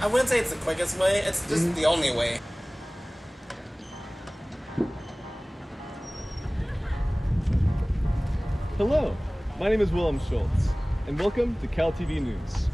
I wouldn't say it's the quickest way. It's just mm-hmm. the only way. Hello, my name is Wilhelm Scholz, and welcome to Cal TV News.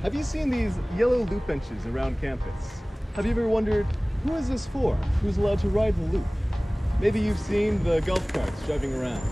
Have you seen these yellow loop benches around campus? Have you ever wondered, who is this for? Who's allowed to ride the loop? Maybe you've seen the golf carts driving around.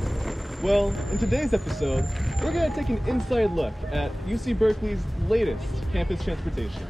Well, in today's episode, we're going to take an inside look at UC Berkeley's latest campus transportation.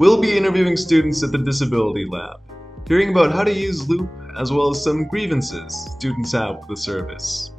We'll be interviewing students at the Disability Lab, hearing about how to use Loop as well as some grievances students have with the service.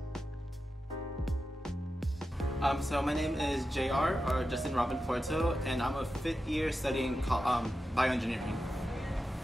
Um, so my name is JR, or Justin Robin Porto, and I'm a fifth year studying um, bioengineering.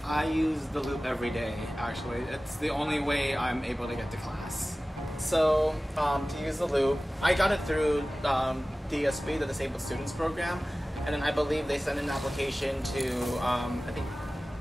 I use the loop every day, actually. It's the only way I'm able to get to class. So, um, to use the loop, I got it through um, DSP, the Disabled Students Program, and then I believe they sent an application to, um, I think,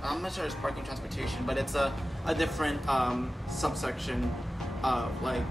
I'm not sure it's parking transportation, but it's a, a different um, subsection of like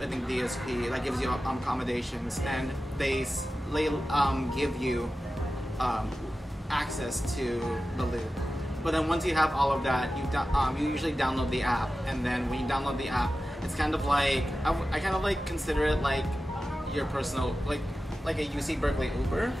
I think DSP that gives you um, accommodations, and they they um, give you um, access to the loop. But then once you have all of that, you um, you usually download the app, and then when you download the app, it's kind of like I kind of like consider it like your personal like like a UC Berkeley Uber.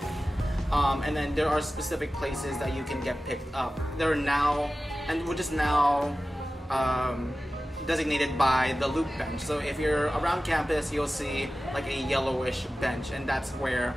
Um, and then there are specific places that you can get picked up. They're now, and which is now um, designated by the loop bench. So if you're around campus, you'll see like a yellowish bench, and that's where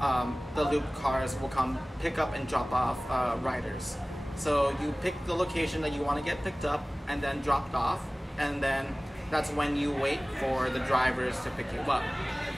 um, the loop cars will come pick up and drop off uh, riders. So you pick the location that you want to get picked up and then dropped off, and then that's when you wait for the drivers to pick you up.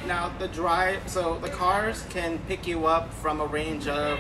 Now the drive, so the cars can pick you up from a range of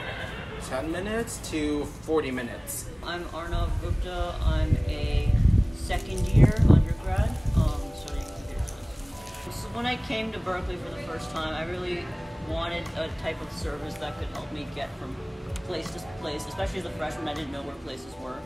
10 minutes to 40 minutes. I'm Arnav Gupta. I'm a second year undergrad um, studying computer science. So when I came to Berkeley for the first time, I really wanted a type of service that could help me get from place to place, especially as a freshman. I didn't know where places were.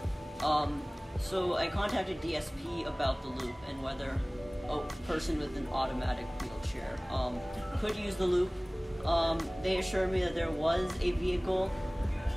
Um, so I contacted DSP about the loop and whether person with an automatic wheelchair um, could use the loop. Um, they assured me that there was a vehicle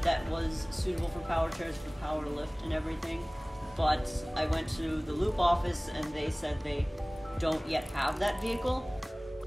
that was suitable for power chairs, for power lift and everything. But I went to the loop office and they said they don't yet have that vehicle.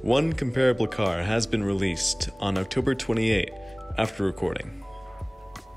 One comparable car has been released on October 28 after recording.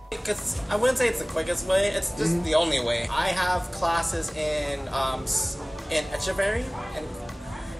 Because I wouldn't say it's the quickest way. It's just the only way. I have classes in um, in Etcheverry, and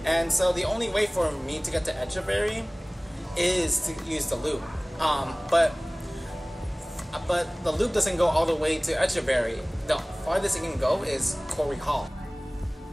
and so the only way for me to get to Etcheverry is to use the loop. Um, but but the loop doesn't go all the way to Etcheverry. The farthest it can go is Cory Hall.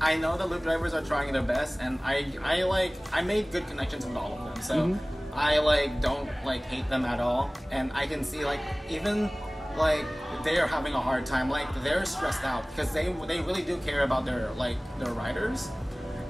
I know the loop drivers are trying their best, and I I like I made good connections with all of them. So I like don't like hate them at all, and I can see like even like they are having a hard time. Like they're stressed out because they they really do care about their like their riders,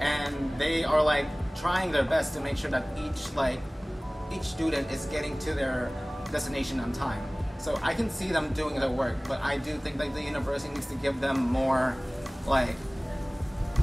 and they are like trying their best to make sure that each like each student is getting to their destination on time. So I can see them doing their work, but I do think like the university needs to give them more like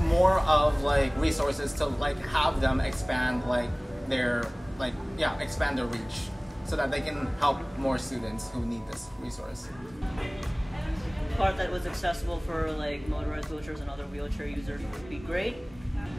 more of like resources to like have them expand like their like yeah expand their reach so that they can help more students who need this resource part that was accessible for like motorized wheelchairs and other wheelchair users would be great.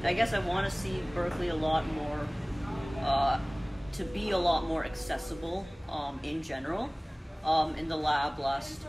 I guess I want to see Berkeley a lot more, uh, to be a lot more accessible um, in general. Um, in the lab last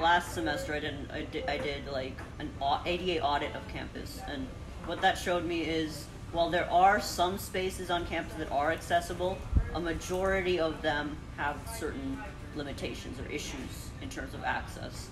last semester, I did I did, I did like an ADA audit of campus, and what that showed me is while there are some spaces on campus that are accessible, a majority of them have certain limitations or issues in terms of access.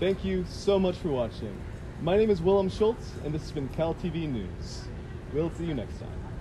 Thank you so much for watching. My name is Wilhelm Scholz, and this has been Cal TV News. We'll see you next time.